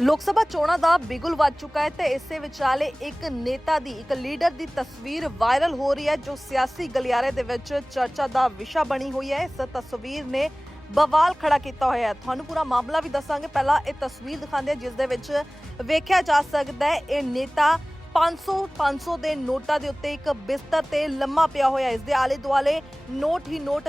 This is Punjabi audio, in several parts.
ਲੋਕ ਸਭਾ ਚੋਣਾਂ ਦਾ ਬਿਗੁਲ ਵੱਜ ਚੁੱਕਾ ਹੈ ਤੇ ਇਸੇ ਵਿਚਾਲੇ ਇੱਕ ਨੇਤਾ ਦੀ, ਇੱਕ ਲੀਡਰ ਦੀ ਤਸਵੀਰ ਵਾਇਰਲ ਹੋ ਰਹੀ ਹੈ, ਜੋ ਸਿਆਸੀ ਗਲਿਆਰੇ ਦੇ ਵਿੱਚ ਚਰਚਾ ਦਾ ਵਿਸ਼ਾ ਬਣੀ ਹੋਈ ਹੈ। ਇਸ ਤਸਵੀਰ ਨੇ ਬਵਾਲ ਖੜਾ ਕੀਤਾ ਹੋਇਆ ਹੈ। ਤੁਹਾਨੂੰ ਪੂਰਾ ਮਾਮਲਾ ਵੀ ਦੱਸਾਂਗੇ। ਪਹਿਲਾਂ ਇਹ ਤਸਵੀਰ ਦਿਖਾਉਂਦੇ ਹਾਂ, ਜਿਸ ਦੇ ਵਿੱਚ ਵੇਖਿਆ ਜਾ ਸਕਦਾ ਹੈ, ਇਹ ਨੇਤਾ 500 500 ਦੇ ਨੋਟਾਂ ਦੇ ਉੱਤੇ ਇੱਕ ਬਿਸਤਰ ਤੇ ਲੰਮਾ ਪਿਆ ਹੋਇਆ ਹੈ। ਇਸ ਦੇ ਆਲੇ ਦੁਆਲੇ ਨੋਟ ਹੀ ਨੋਟ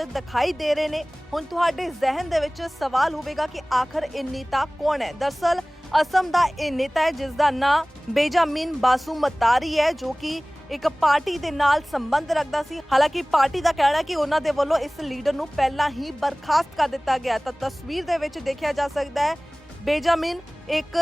ਦਿਖਾਈ ਦੇ ਰਹੇ ਨੇ। ਹੁਣ ਤੁਹਾਡੇ ਜ਼ਿਹਨ ਦੇ ਵਿੱਚ ਸਵਾਲ ਹੋਵੇਗਾ ਕਿ ਆਖਰ ਇਹ ਨੇਤਾ ਕੌਣ ਹੈ? ਦਰਸਲ ਅਸਮ ਦਾ ਇਹ ਨੇਤਾ ਹੈ, ਜਿਸ ਦਾ ਨਾਮ ਬੇਜਾਮਿਨ ਬਾਸੂ ਮਤਾਰੀ ਹੈ, ਜੋ ਕਿ ਇੱਕ ਪਾਰਟੀ ਦੇ ਨਾਲ ਸੰਬੰਧ ਰੱਖਦਾ ਸੀ। ਹਾਲਾਂਕਿ ਪਾਰਟੀ ਦਾ ਕਹਿਣਾ ਕਿ ਉਹਨਾਂ ਦੇ ਵੱਲੋਂ ਇਸ ਲੀਡਰ ਨੂੰ ਪਹਿਲਾਂ ਹੀ ਬਰਖਾਸਤ ਕਰ ਦਿੱਤਾ ਗਿਆ ਤਾਂ ਤਸਵੀਰ ਦੇ ਵਿੱਚ ਦੇਖਿਆ ਜਾ ਸਕਦਾ ਹੈ, ਬੇਜਾਮਿਨ ਇੱਕ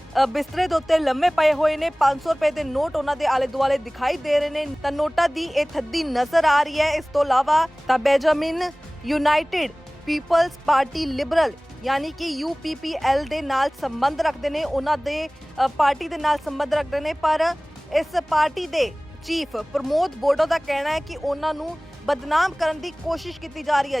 ਬਿਸਤਰੇ ਦੇ ਉੱਤੇ ਲੰਮੇ ਪਏ ਹੋਏ ਨੇ। 500 ਰੁਪਏ ਦੇ ਨੋਟ ਉਹਨਾਂ ਦੇ ਆਲੇ ਦੁਆਲੇ ਦਿਖਾਈ ਦੇ ਰਹੇ ਨੇ। ਤਾਂ ਨੋਟਾਂ ਦੀ ਇਹ ਥੱਦੀ ਨਜ਼ਰ ਆ ਰਹੀ ਹੈ। ਇਸ ਤੋਂ ਇਲਾਵਾ ਤਾਂ ਬੇਜਾਮਿਨ ਯੂਨਾਈਟਿਡ ਪੀਪਲਸ ਪਾਰਟੀ ਲਿਬਰਲ ਯਾਨੀ ਕਿ UPPL ਦੇ ਨਾਲ ਸੰਬੰਧ ਰੱਖਦੇ ਨੇ, ਉਹਨਾਂ ਦੇ ਪਾਰਟੀ ਦੇ ਨਾਲ ਸੰਬੰਧ ਰੱਖਦੇ ਨੇ, ਪਰ ਇਸ ਪਾਰਟੀ ਦੇ ਚੀਫ ਪ੍ਰਮੋਦ ਬੋਡੋ ਦਾ ਕਹਿਣਾ ਹੈ ਕਿ ਉਹਨਾਂ ਨੂੰ ਬਦਨਾਮ ਕਰਨ ਦੀ ਕੋਸ਼ਿਸ਼ ਕੀਤੀ ਜਾ ਰਹੀ ਹੈ,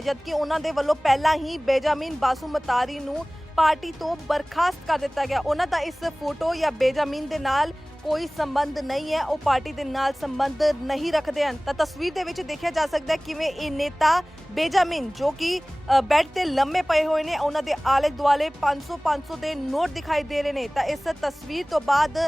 ਜਦਕਿ ਉਹਨਾਂ ਦੇ ਵੱਲੋਂ ਪਹਿਲਾਂ ਹੀ ਬੇਜਾਮਿਨ ਬਾਸੂਮਤਾਰੀ ਨੂੰ ਪਾਰਟੀ ਤੋਂ ਬਰਖਾਸਤ ਕਰ ਦਿੱਤਾ ਗਿਆ। ਉਹਨਾਂ ਦਾ ਇਸ ਫੋਟੋ ਜਾਂ ਬੇਜਾਮੀਨ ਦੇ ਨਾਲ ਕੋਈ ਸੰਬੰਧ ਨਹੀਂ ਹੈ ਉਹ ਪਾਰਟੀ ਦੇ ਨਾਲ ਸੰਬੰਧ ਨਹੀਂ ਰੱਖਦੇ ਹਨ। ਤਾਂ ਤਸਵੀਰ ਦੇ ਵਿੱਚ ਦੇਖਿਆ ਜਾ ਸਕਦਾ ਹੈ ਕਿਵੇਂ ਇਹ ਨੇਤਾ ਬੇਜਾਮਿਨ ਜੋ ਕਿ ਅ, ਬੈੱਡ ਤੇ ਲੰਮੇ ਪਏ ਹੋਏ ਨੇ ਉਹਨਾਂ ਦੇ ਆਲੇ ਦੁਆਲੇ 500 500 ਦੇ ਨੋਟ ਦਿਖਾਈ ਦੇ ਰਹੇ ਨੇ। ਤਾਂ ਇਸ ਤਸਵੀਰ ਤੋਂ ਬਾਅਦ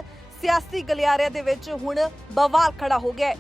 ਸਿਆਸੀ ਗਲਿਆਰਿਆਂ ਦੇ ਵਿੱਚ ਹੁਣ ਬਵਾਲ ਖੜਾ ਹੋ ਗਿਆ ਹੈ।